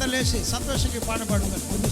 అందరు లేచి సంతోషంగా పాట పాడుతారు ముందు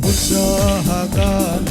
मुसोहगान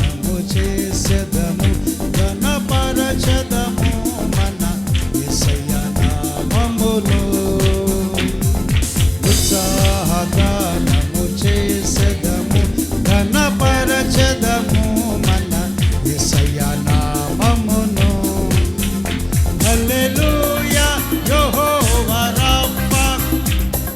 na paz.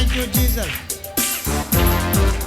Thank you, Jesus.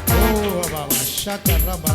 Oh, Baba, Shaka Rabba.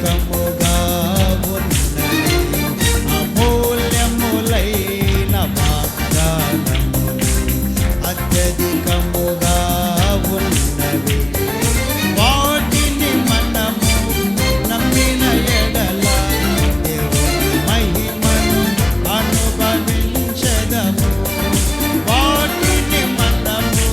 Campo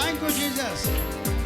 Thank you, Jesus.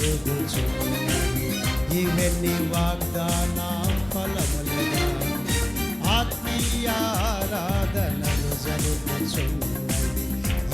జరుగుచు ఈమెన్ని వాగ్దాన ఫలములుగా ఆత్మీయ ఆరాధనలు జరుగుచున్నది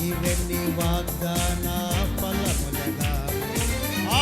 ఈమెన్ని వాగ్దాన ఫలములుగా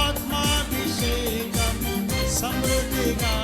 ఆత్మాభిషేకము సమృద్ధిగా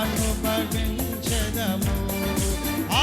అనుభవించదము.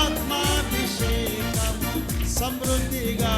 ఆత్మాభిషేకము సమృద్ధిగా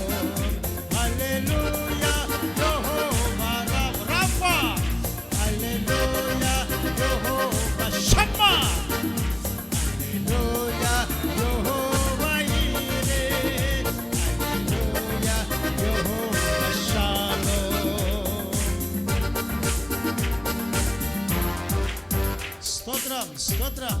స్తోత్ర స్తోత్రం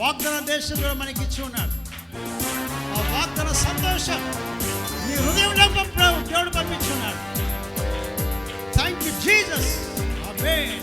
వాగ్దాన దేశంలో మనకి ఇచ్చి ఉన్నాడు. ఆ వాగ్దాన సంతోషం నీ హృదయంలో దేవుడు పంపించున్నాడు థ్యాంక్ యూ జీజస్ ఆమేన్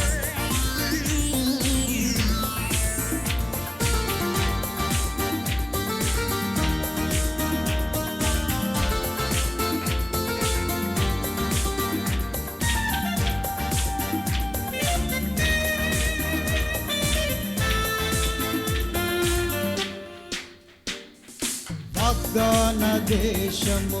దేశము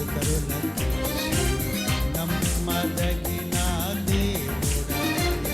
ఇతరులకు నమ్మదగిన దేవుడాయన.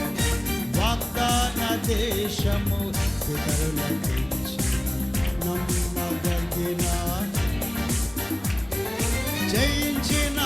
వాగ్దాన దేశము ఇతరులకు నమ్మదగిన జయించిన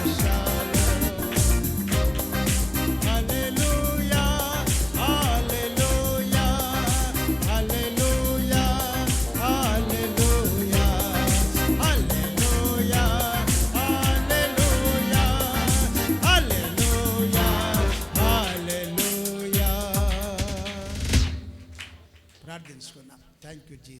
Thank you, Jesus.